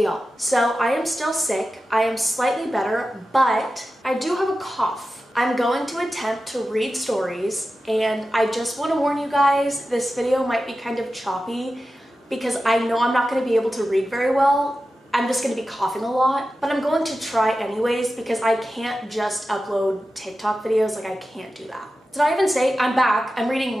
Y'all, so I am still sick. I am slightly better, but I do have a cough. I'm going to attempt to read stories, and I just want to warn you guys, this video might be kind of choppy because I know I'm not going to be able to read very well. I'm just going to be coughing a lot, but I'm going to try anyways because I can't just upload TikTok videos, like I can't do that. Did I even say I'm back? I'm reading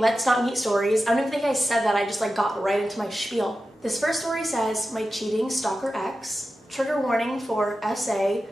Let's Not Meet Stories. I don't even think I said that, I just like got right into my spiel. This first story says, My cheating stalker ex, trigger warning for SA,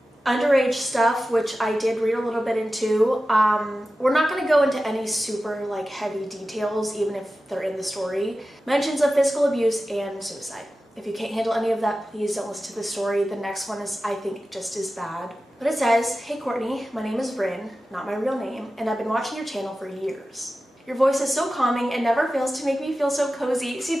underage stuff, which I did read a little bit into. Um, we're not gonna go into any super like heavy details, even if they're in the story. Mentions of physical abuse and suicide. If you can't handle any of that, please don't listen to the story. The next one is, I think, just as bad. But it says, Hey Courtney, my name is Bryn, not my real name, and I've been watching your channel for years. Your voice is so calming and never fails to make me feel so cozy. See,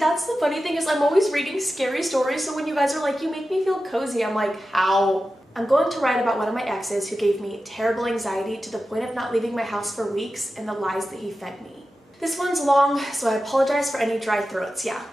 that's the funny thing is I'm always reading scary stories, so when you guys are like, you make me feel cozy, I'm like, how? I'm going to write about one of my exes who gave me terrible anxiety to the point of not leaving my house for weeks and the lies that he fed me. This one's long, so I apologize for any dry throats. Yeah,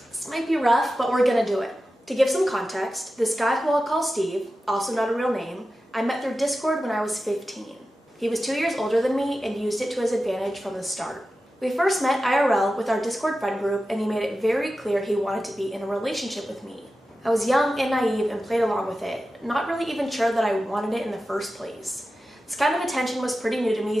this might be rough, but we're gonna do it. To give some context, this guy who I'll call Steve, also not a real name, I met through Discord when I was 15. He was two years older than me and used it to his advantage from the start. We first met IRL with our Discord friend group and he made it very clear he wanted to be in a relationship with me. I was young and naive and played along with it, not really even sure that I wanted it in the first place. This kind of attention was pretty new to me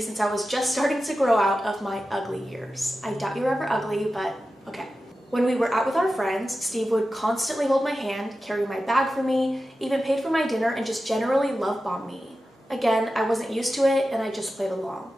since I was just starting to grow out of my ugly years. I doubt you were ever ugly, but okay. When we were out with our friends, Steve would constantly hold my hand, carry my bag for me, even paid for my dinner, and just generally love bomb me. Again, I wasn't used to it and I just played along.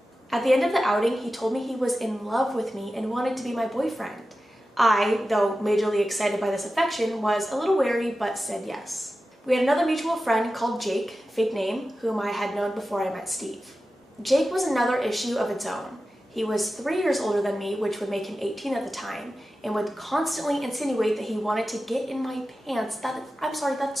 At the end of the outing, he told me he was in love with me and wanted to be my boyfriend. I, though majorly excited by this affection, was a little wary but said yes. We had another mutual friend called Jake, fake name, whom I had known before I met Steve. Jake was another issue of its own. He was three years older than me, which would make him 18 at the time, and would constantly insinuate that he wanted to get in my pants. That I'm sorry, that's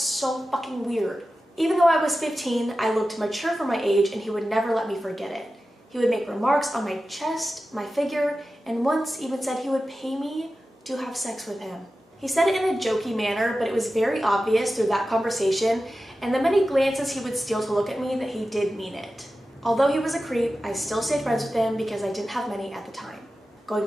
so fucking weird. Even though I was 15, I looked mature for my age and he would never let me forget it. He would make remarks on my chest, my figure, and once even said he would pay me to have sex with him. He said it in a jokey manner, but it was very obvious through that conversation and the many glances he would steal to look at me that he did mean it. Although he was a creep, I still stayed friends with him because I didn't have many at the time. Going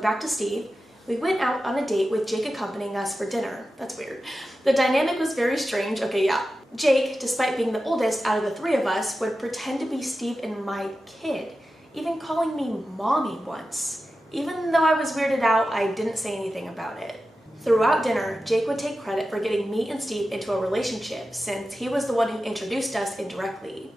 back to Steve, we went out on a date with Jake accompanying us for dinner. That's weird. The dynamic was very strange. Okay, yeah. Jake, despite being the oldest out of the three of us, would pretend to be Steve and my kid, even calling me mommy once. Even though I was weirded out, I didn't say anything about it. Throughout dinner, Jake would take credit for getting me and Steve into a relationship since he was the one who introduced us indirectly.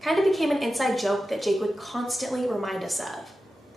Kind of became an inside joke that Jake would constantly remind us of.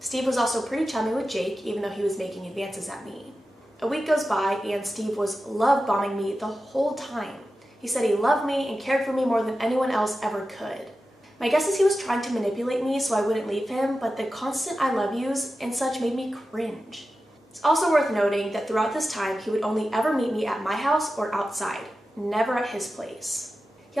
Steve was also pretty chummy with Jake, even though he was making advances at me. A week goes by, and Steve was love bombing me the whole time. He said he loved me and cared for me more than anyone else ever could. My guess is he was trying to manipulate me so I wouldn't leave him, but the constant I love yous and such made me cringe. It's also worth noting that throughout this time, he would only ever meet me at my house or outside, never at his place. He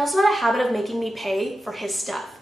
also had a habit of making me pay for his stuff.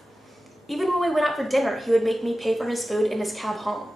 Even when we went out for dinner, he would make me pay for his food in his cab home.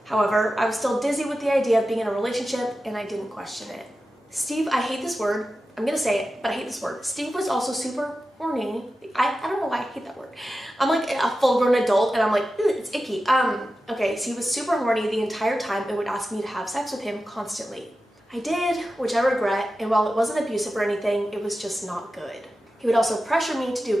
However, I was still dizzy with the idea of being in a relationship and I didn't question it. Steve, I hate this word. I'm gonna say it, but I hate this word. Steve was also super horny. I, I don't know why I hate that word. I'm like a full grown adult and I'm like, it's icky. Um, okay, so he was super horny the entire time and would ask me to have sex with him constantly. I did, which I regret, and while it wasn't abusive or anything, it was just not good. He would also pressure me to do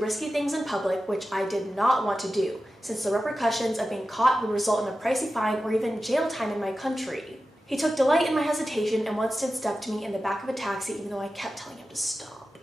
risky things in public, which I did not want to do, since the repercussions of being caught would result in a pricey fine or even jail time in my country. He took delight in my hesitation and once stood stuck to me in the back of a taxi even though I kept telling him to stop.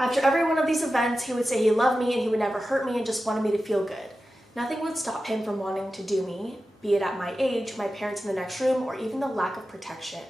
After every one of these events, he would say he loved me and he would never hurt me and just wanted me to feel good. Nothing would stop him from wanting to do me, be it at my age, my parents in the next room, or even the lack of protection.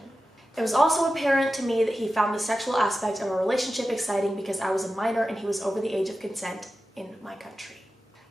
It was also apparent to me that he found the sexual aspect of our relationship exciting because I was a minor and he was over the age of consent in my country.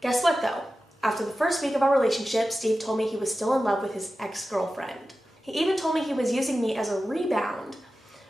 Guess what though? After the first week of our relationship, Steve told me he was still in love with his ex-girlfriend. He even told me he was using me as a rebound.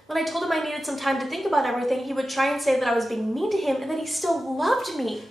When I told him I needed some time to think about everything, he would try and say that I was being mean to him and that he still loved me.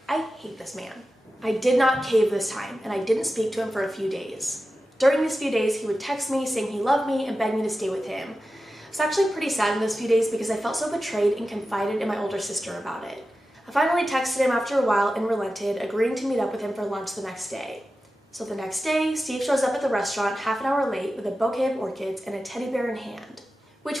I hate this man. I did not cave this time, and I didn't speak to him for a few days. During these few days, he would text me saying he loved me and beg me to stay with him. I was actually pretty sad in those few days because I felt so betrayed and confided in my older sister about it. I finally texted him after a while and relented, agreeing to meet up with him for lunch the next day. So the next day, Steve shows up at the restaurant half an hour late with a bouquet of orchids and a teddy bear in hand. Which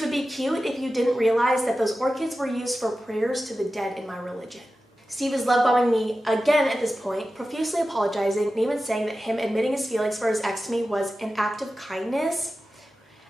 would be cute if you didn't realize that those orchids were used for prayers to the dead in my religion. Steve is love bombing me again at this point, profusely apologizing and even saying that him admitting his feelings for his ex to me was an act of kindness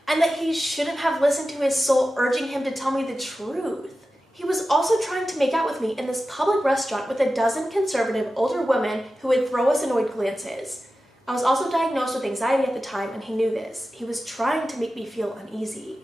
and that he shouldn't have listened to his soul urging him to tell me the truth. He was also trying to make out with me in this public restaurant with a dozen conservative older women who would throw us annoyed glances. I was also diagnosed with anxiety at the time, and he knew this. He was trying to make me feel uneasy.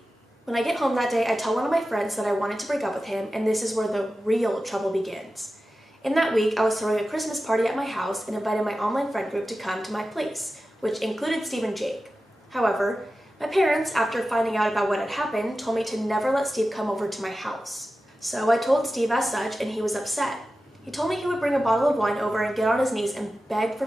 When I get home that day, I tell one of my friends that I wanted to break up with him, and this is where the real trouble begins. In that week, I was throwing a Christmas party at my house and invited my online friend group to come to my place, which included Steve and Jake. However, my parents, after finding out about what had happened, told me to never let Steve come over to my house. So I told Steve as such, and he was upset. He told me he would bring a bottle of wine over and get on his knees and beg for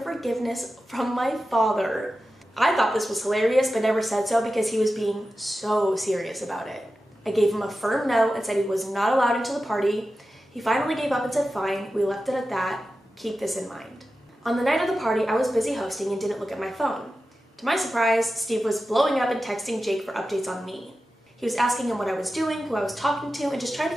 forgiveness from my father. I thought this was hilarious, but never said so because he was being so serious about it. I gave him a firm no and said he was not allowed into the party. He finally gave up and said, fine, we left it at that. Keep this in mind. On the night of the party, I was busy hosting and didn't look at my phone. To my surprise, Steve was blowing up and texting Jake for updates on me. He was asking him what I was doing, who I was talking to, and just trying to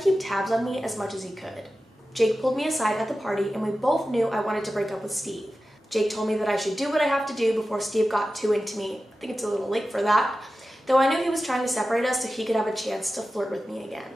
keep tabs on me as much as he could. Jake pulled me aside at the party, and we both knew I wanted to break up with Steve. Jake told me that I should do what I have to do before Steve got too into me. I think it's a little late for that, though I knew he was trying to separate us so he could have a chance to flirt with me again.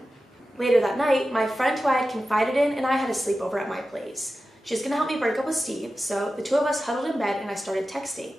Later that night, my friend who I had confided in and I had a sleepover at my place. She's gonna help me break up with Steve, so the two of us huddled in bed and I started texting.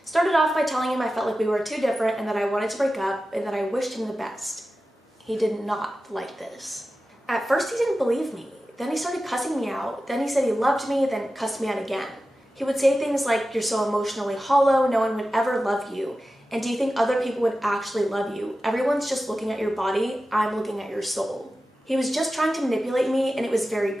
Started off by telling him I felt like we were too different and that I wanted to break up and that I wished him the best. He did not like this. At first, he didn't believe me. Then he started cussing me out. Then he said he loved me, then cussed me out again. He would say things like, You're so emotionally hollow, no one would ever love you. And do you think other people would actually love you? Everyone's just looking at your body, I'm looking at your soul. He was just trying to manipulate me, and it was very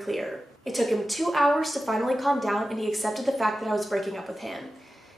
clear. It took him two hours to finally calm down, and he accepted the fact that I was breaking up with him.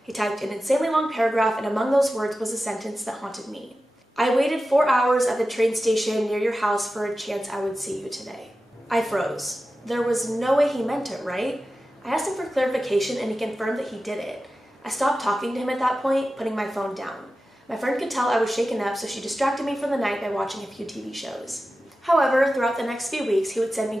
He typed an insanely long paragraph, and among those words was a sentence that haunted me. I waited four hours at the train station near your house for a chance I would see you today. I froze. There was no way he meant it, right? I asked him for clarification and he confirmed that he did it. I stopped talking to him at that point, putting my phone down. My friend could tell I was shaken up, so she distracted me for the night by watching a few TV shows. However, throughout the next few weeks, he would send me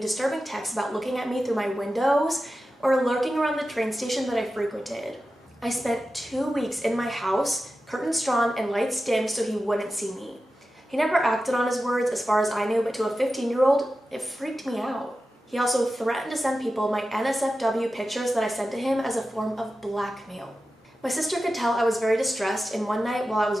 disturbing texts about looking at me through my windows or lurking around the train station that I frequented. I spent two weeks in my house, curtains drawn and lights dimmed so he wouldn't see me. He never acted on his words as far as I knew, but to a 15 year old, it freaked me out. He also threatened to send people my NSFW pictures that I sent to him as a form of blackmail. My sister could tell I was very distressed, and one night while I was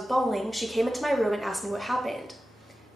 bowling, she came into my room and asked me what happened.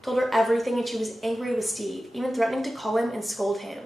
Told her everything, and she was angry with Steve, even threatening to call him and scold him.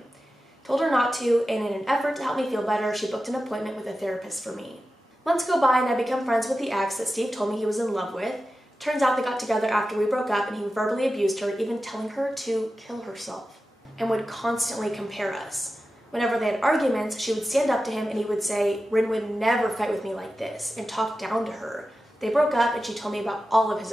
Told her not to, and in an effort to help me feel better, she booked an appointment with a therapist for me. Months go by and I become friends with the ex that Steve told me he was in love with. Turns out they got together after we broke up and he verbally abused her, even telling her to kill herself, and would constantly compare us. Whenever they had arguments, she would stand up to him and he would say, Bryn would never fight with me like this, and talk down to her. They broke up and she told me about all of his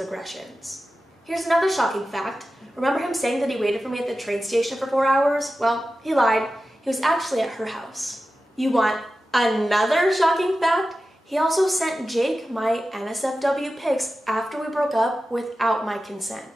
aggressions. Here's another shocking fact. Remember him saying that he waited for me at the train station for four hours? Well, he lied. He was actually at her house. You want another shocking fact? He also sent Jake my NSFW pics after we broke up without my consent.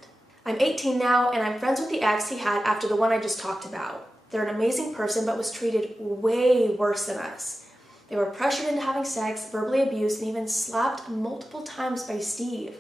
I'm 18 now and I'm friends with the ex he had after the one I just talked about. They're an amazing person but was treated way worse than us. They were pressured into having sex, verbally abused, and even slapped multiple times by Steve.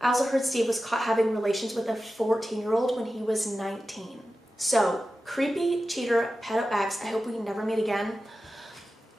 I also heard Steve was caught having relations with a 14 year old when he was 19. So, creepy, cheater, pedo ex, I hope we never meet again.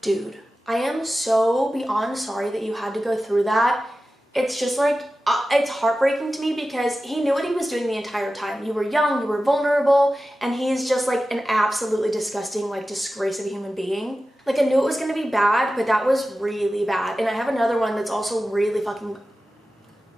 Dude. I am so beyond sorry that you had to go through that. It's just like, uh, it's heartbreaking to me because he knew what he was doing the entire time. You were young, you were vulnerable, and he's just like an absolutely disgusting, like, disgrace of a human being. Like, I knew it was gonna be bad, but that was really bad. And I have another one that's also really fucking.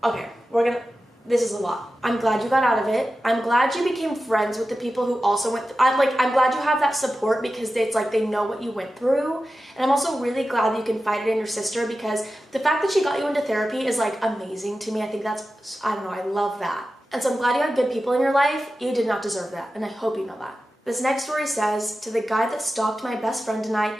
Okay, we're gonna this is a lot. I'm glad you got out of it. I'm glad you became friends with the people who also went. Th- I'm like, I'm glad you have that support because it's like they know what you went through. And I'm also really glad that you confided in your sister because the fact that she got you into therapy is like amazing to me. I think that's, I don't know, I love that. And so I'm glad you had good people in your life. You did not deserve that, and I hope you know that. This next story says To the guy that stalked my best friend tonight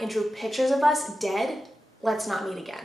and drew pictures of us dead, let's not meet again.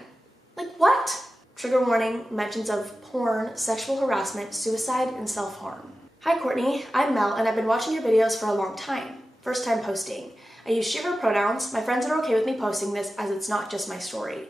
Like, what? Trigger warning mentions of porn, sexual harassment, suicide, and self harm. Hi, Courtney. I'm Mel, and I've been watching your videos for a long time. First time posting. I use she, her pronouns. My friends are okay with me posting this as it's not just my story.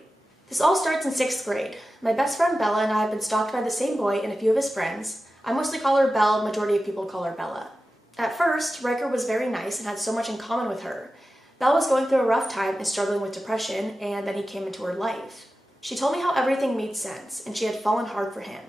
This all starts in sixth grade. My best friend Bella and I have been stalked by the same boy and a few of his friends. I mostly call her Belle, majority of people call her Bella. At first, Riker was very nice and had so much in common with her. Belle was going through a rough time and struggling with depression, and then he came into her life. She told me how everything made sense, and she had fallen hard for him.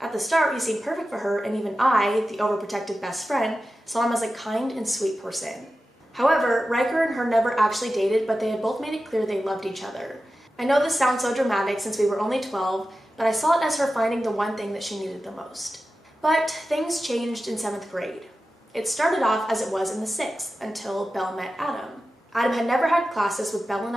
At the start, he seemed perfect for her, and even I, the overprotective best friend, saw him as a kind and sweet person. However, Riker and her never actually dated, but they had both made it clear they loved each other. I know this sounds so dramatic since we were only 12, but I saw it as her finding the one thing that she needed the most. But things changed in 7th grade. It started off as it was in the 6th, until Belle met Adam. Adam had never had classes with Belle and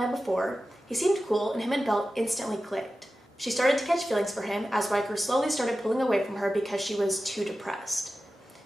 I before. He seemed cool, and him and Belle instantly clicked. She started to catch feelings for him as Riker slowly started pulling away from her because she was too depressed.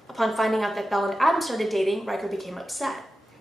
Upon finding out that Belle and Adam started dating, Riker became upset.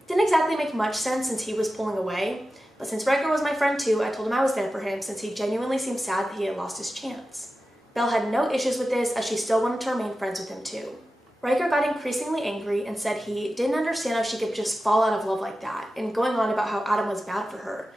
Didn't exactly make much sense since he was pulling away, but since Riker was my friend too, I told him I was there for him since he genuinely seemed sad that he had lost his chance. Belle had no issues with this as she still wanted to remain friends with him too. Riker got increasingly angry and said he didn't understand how she could just fall out of love like that, and going on about how Adam was bad for her.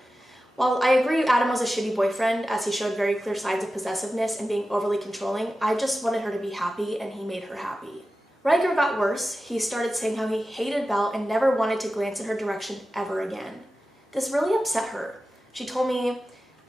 While I agree Adam was a shitty boyfriend as he showed very clear signs of possessiveness and being overly controlling, I just wanted her to be happy and he made her happy. Riker got worse. He started saying how he hated Belle and never wanted to glance in her direction ever again. This really upset her. She told me,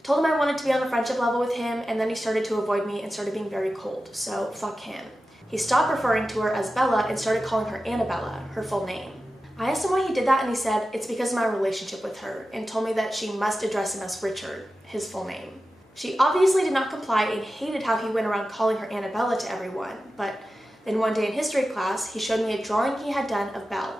told him I wanted to be on a friendship level with him, and then he started to avoid me and started being very cold, so fuck him. He stopped referring to her as Bella and started calling her Annabella, her full name. I asked him why he did that, and he said it's because of my relationship with her, and told me that she must address him as Richard, his full name. She obviously did not comply and hated how he went around calling her Annabella to everyone, but then one day in history class, he showed me a drawing he had done of Belle.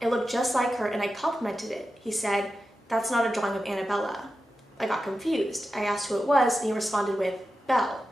It looked just like her, and I complimented it. He said, that's not a drawing of Annabella. I got confused. I asked who it was, and he responded with, Belle.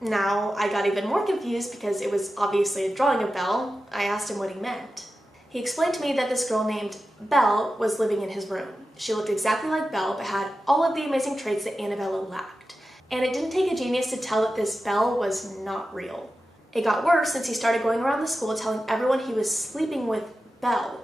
Now, I got even more confused because it was obviously a drawing of Belle. I asked him what he meant. He explained to me that this girl named Belle was living in his room. She looked exactly like Belle, but had all of the amazing traits that Annabella lacked. And it didn't take a genius to tell that this Belle was not real. It got worse since he started going around the school telling everyone he was sleeping with Belle.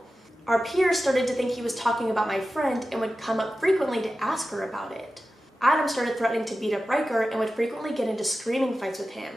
Our peers started to think he was talking about my friend and would come up frequently to ask her about it. Adam started threatening to beat up Riker and would frequently get into screaming fights with him.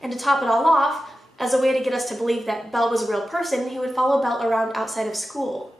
And to top it all off, as a way to get us to believe that Belle was a real person, he would follow Belle around outside of school.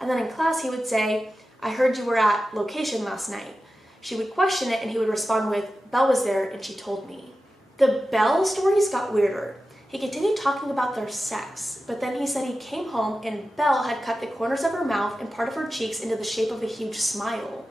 And then in class, he would say, I heard you were at location last night. She would question it and he would respond with, Belle was there and she told me. The Belle stories got weirder. He continued talking about their sex, but then he said he came home and Belle had cut the corners of her mouth and part of her cheeks into the shape of a huge smile.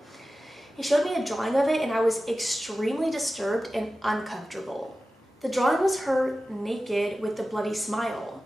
He showed me a drawing of it and I was extremely disturbed and uncomfortable. The drawing was her naked with the bloody smile.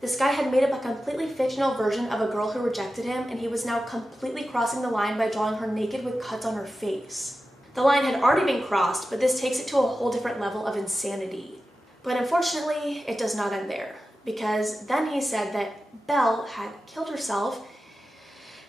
This guy had made up a completely fictional version of a girl who rejected him and he was now completely crossing the line by drawing her naked with cuts on her face. The line had already been crossed, but this takes it to a whole different level of insanity. But unfortunately, it does not end there, because then he said that Belle had killed herself,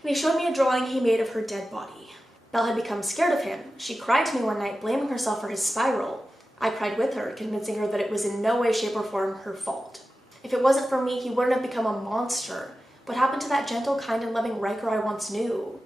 and he showed me a drawing he made of her dead body. Belle had become scared of him. She cried to me one night, blaming herself for his spiral. I cried with her, convincing her that it was in no way, shape, or form her fault. If it wasn't for me, he wouldn't have become a monster. What happened to that gentle, kind, and loving Riker I once knew?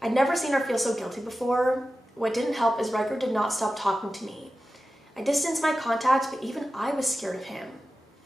I'd never seen her feel so guilty before. What didn't help is Riker did not stop talking to me. I distanced my contacts, but even I was scared of him.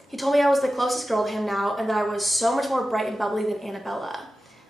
He told me I was the closest girl to him now and that I was so much more bright and bubbly than Annabella.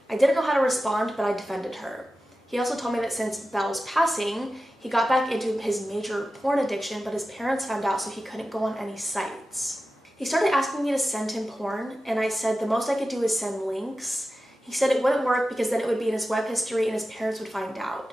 I didn't know how to respond, but I defended her. He also told me that since Belle's passing, he got back into his major porn addiction, but his parents found out so he couldn't go on any sites. He started asking me to send him porn, and I said the most I could do is send links. He said it wouldn't work because then it would be in his web history and his parents would find out.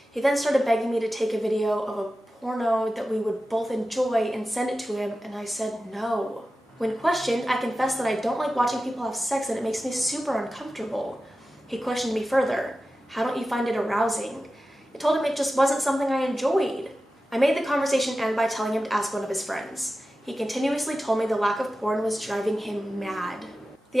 He then started begging me to take a video of a porno that we would both enjoy and send it to him, and I said no. When questioned, I confessed that I don't like watching people have sex and it makes me super uncomfortable. He questioned me further. How don't you find it arousing? I told him it just wasn't something I enjoyed. I made the conversation end by telling him to ask one of his friends. He continuously told me the lack of porn was driving him mad. The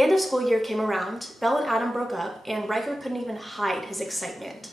end of school year came around, Belle and Adam broke up, and Riker couldn't even hide his excitement.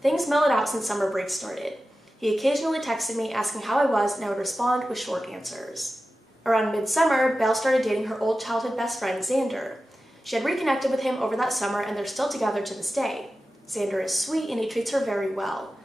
Things mellowed out since summer break started. He occasionally texted me asking how I was, and I would respond with short answers. Around midsummer, Belle started dating her old childhood best friend, Xander. She had reconnected with him over that summer, and they're still together to this day. Xander is sweet and he treats her very well.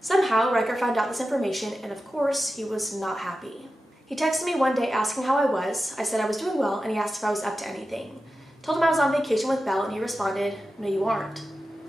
Somehow, Riker found out this information, and of course, he was not happy. He texted me one day asking how I was. I said I was doing well, and he asked if I was up to anything. Told him I was on vacation with Belle, and he responded, No, you aren't.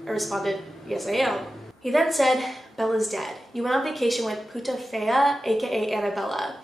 I responded, Yes, I am. He then said, Bella's dead. You went on vacation with Puta Fea, aka Annabella.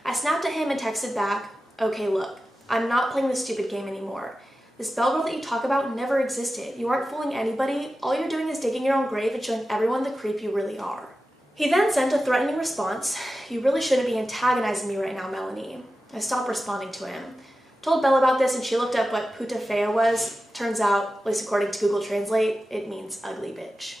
I snapped at him and texted back, Okay, look, I'm not playing this stupid game anymore. This Belle girl that you talk about never existed. You aren't fooling anybody. All you're doing is digging your own grave and showing everyone the creep you really are. He then sent a threatening response. You really shouldn't be antagonizing me right now, Melanie. I stopped responding to him. Told Belle about this and she looked up what puta fea was. Turns out, at least according to Google Translate, it means ugly bitch.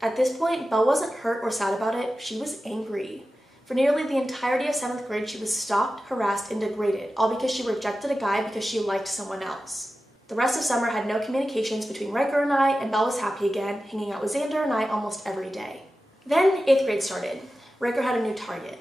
At this point, Belle wasn't hurt or sad about it, she was angry. For nearly the entirety of 7th grade, she was stalked, harassed, and degraded, all because she rejected a guy because she liked someone else. The rest of summer had no communications between Riker and I, and Belle was happy again, hanging out with Xander and I almost every day. Then 8th grade started. Riker had a new target.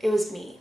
It was me.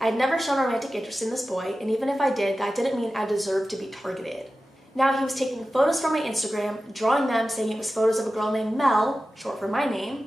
I had never shown romantic interest in this boy, and even if I did, that didn't mean I deserved to be targeted. Now he was taking photos from my Instagram, drawing them, saying it was photos of a girl named Mel, short for my name.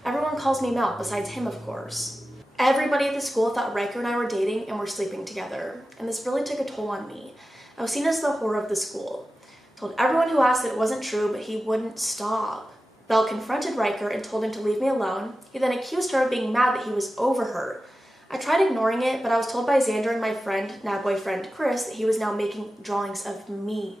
Everyone calls me Mel, besides him, of course. Everybody at the school thought Riker and I were dating and were sleeping together, and this really took a toll on me. I was seen as the whore of the school. Told everyone who asked that it wasn't true, but he wouldn't stop. Belle confronted Riker and told him to leave me alone. He then accused her of being mad that he was over her. I tried ignoring it, but I was told by Xander and my friend, now boyfriend Chris, that he was now making drawings of me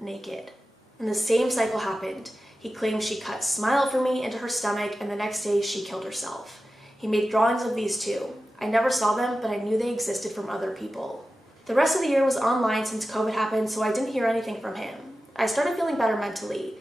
naked. And the same cycle happened. He claimed she cut Smile for me into her stomach, and the next day she killed herself. He made drawings of these two. I never saw them, but I knew they existed from other people. The rest of the year was online since COVID happened, so I didn't hear anything from him. I started feeling better mentally.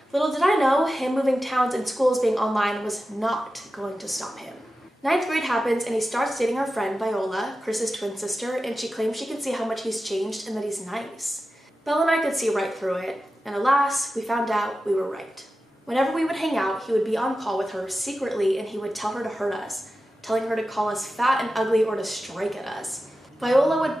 Little did I know, him moving towns and schools being online was not going to stop him. Ninth grade happens and he starts dating our friend Viola, Chris's twin sister, and she claims she can see how much he's changed and that he's nice. Belle and I could see right through it, and alas, we found out we were right. Whenever we would hang out, he would be on call with her secretly and he would tell her to hurt us, telling her to call us fat and ugly or to strike at us. Viola would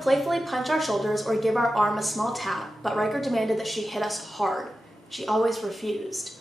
playfully punch our shoulders or give our arm a small tap, but Riker demanded that she hit us hard, she always refused.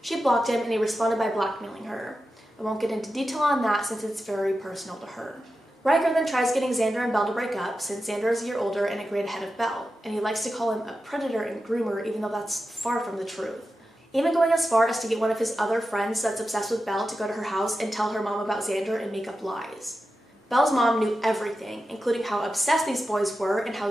She blocked him and he responded by blackmailing her. I won't get into detail on that since it's very personal to her. Riker then tries getting Xander and Belle to break up since Xander is a year older and a grade ahead of Belle, and he likes to call him a predator and groomer even though that's far from the truth. Even going as far as to get one of his other friends that's obsessed with Belle to go to her house and tell her mom about Xander and make up lies. Belle's mom knew everything, including how obsessed these boys were and how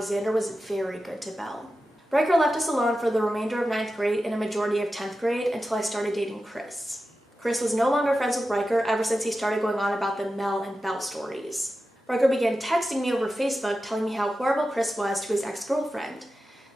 Xander was very good to Belle. Riker left us alone for the remainder of 9th grade and a majority of 10th grade until I started dating Chris. Chris was no longer friends with Riker ever since he started going on about the Mel and Belle stories. Riker began texting me over Facebook telling me how horrible Chris was to his ex-girlfriend.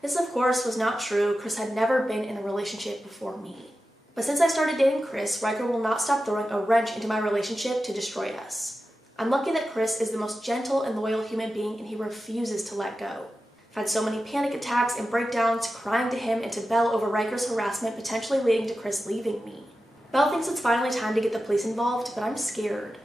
This, of course, was not true. Chris had never been in a relationship before me. But since I started dating Chris, Riker will not stop throwing a wrench into my relationship to destroy us. I'm lucky that Chris is the most gentle and loyal human being and he refuses to let go. I've had so many panic attacks and breakdowns, crying to him and to Belle over Riker's harassment, potentially leading to Chris leaving me. Belle thinks it's finally time to get the police involved, but I'm scared.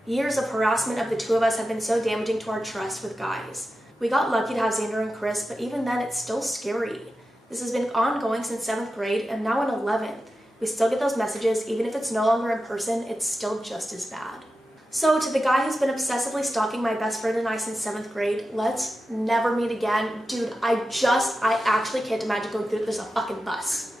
Years of harassment of the two of us have been so damaging to our trust with guys. We got lucky to have Xander and Chris, but even then it's still scary. This has been ongoing since 7th grade and now in 11th. We still get those messages, even if it's no longer in person, it's still just as bad. So, to the guy who's been obsessively stalking my best friend and I since seventh grade, let's never meet again. Dude, I just, I actually can't imagine going through this a fucking bus.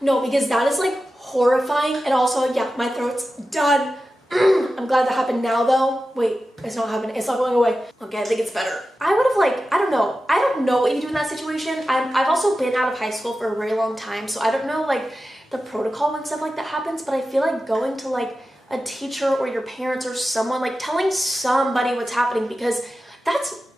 No, because that is like horrifying. And also, yeah, my throat's done. I'm glad that happened now though. Wait, it's not happening. It's not going away. Okay, I think it's better. I would have like, I don't know. I don't know what you do in that situation. I'm, I've also been out of high school for a very long time, so I don't know like the protocol when stuff like that happens, but I feel like going to like a teacher or your parents or someone, like telling somebody what's happening because that's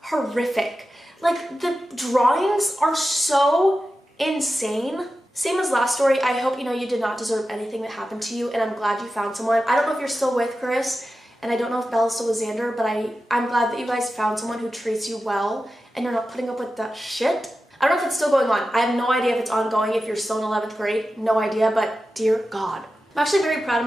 horrific. Like the drawings are so insane. Same as last story, I hope you know you did not deserve anything that happened to you and I'm glad you found someone. I don't know if you're still with Chris, and I don't know if Bella's still with Xander, but I, I'm glad that you guys found someone who treats you well and you're not putting up with that shit. I don't know if it's still going on. I have no idea if it's ongoing, if you're still in 11th grade. No idea, but dear God. I'm actually very proud of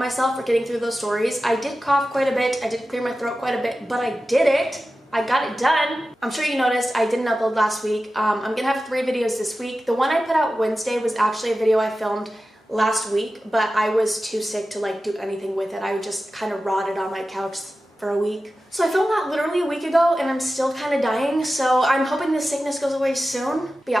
myself for getting through those stories. I did cough quite a bit. I did clear my throat quite a bit, but I did it. I got it done. I'm sure you noticed I didn't upload last week. Um, I'm gonna have three videos this week. The one I put out Wednesday was actually a video I filmed last week, but I was too sick to like do anything with it. I just kind of rotted on my couch for a week. So I filmed that literally a week ago and I'm still kind of dying. So I'm hoping this sickness goes away soon. But yeah,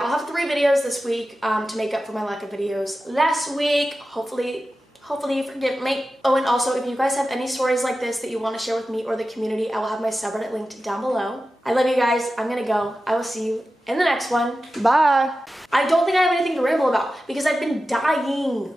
I'll have three videos this week um, to make up for my lack of videos last week. Hopefully Hopefully you forgive me. Oh, and also if you guys have any stories like this that you want to share with me or the community, I will have my subreddit linked down below. I love you guys. I'm gonna go. I will see you in the next one. Bye. I don't think I have anything to ramble about because I've been dying.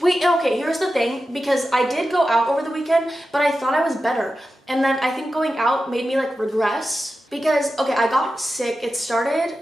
Wait, okay, here's the thing, because I did go out over the weekend, but I thought I was better. And then I think going out made me like regress because, okay, I got sick. It started,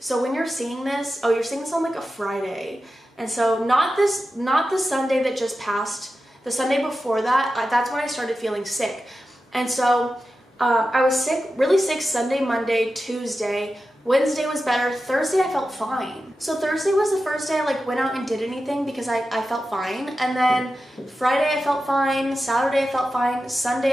so when you're seeing this, oh, you're seeing this on like a Friday. And so not this, not the Sunday that just passed, the Sunday before that, that's when I started feeling sick. And so uh, I was sick, really sick Sunday, Monday, Tuesday. Wednesday was better. Thursday I felt fine. So Thursday was the first day I like went out and did anything because I, I felt fine. And then Friday I felt fine. Saturday I felt fine. Sunday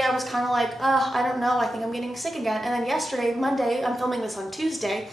I was kind of like, uh, I don't know. I think I'm getting sick again. And then yesterday, Monday, I'm filming this on Tuesday.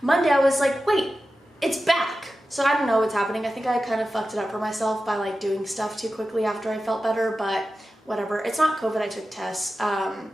Monday I was like, wait, it's back. So I don't know what's happening. I think I kind of fucked it up for myself by like doing stuff too quickly after I felt better, but whatever. It's not COVID, I took tests. Um,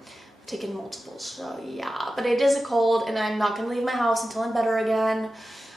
taken multiple, so yeah. But it is a cold and I'm not gonna leave my house until I'm better again.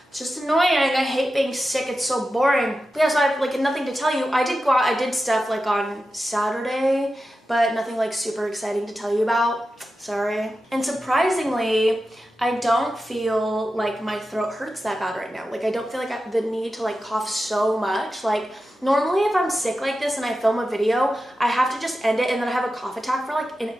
It's just annoying. I hate being sick. It's so boring. But yeah, so I have like nothing to tell you. I did go out, I did stuff like on Saturday, but nothing like super exciting to tell you about. Sorry. And surprisingly, I don't feel like my throat hurts that bad right now. Like I don't feel like I, the need to like cough so much. Like normally if I'm sick like this and I film a video, I have to just end it and then I have a cough attack for like an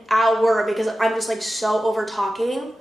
hour because I'm just like so over talking.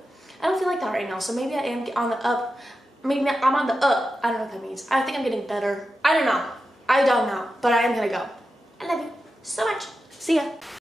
I don't feel like that right now. So maybe I am on the up. Maybe I'm on the up. I don't know what that means. I think I'm getting better. I don't know. I don't know. But I am gonna go. I love you so much. See ya.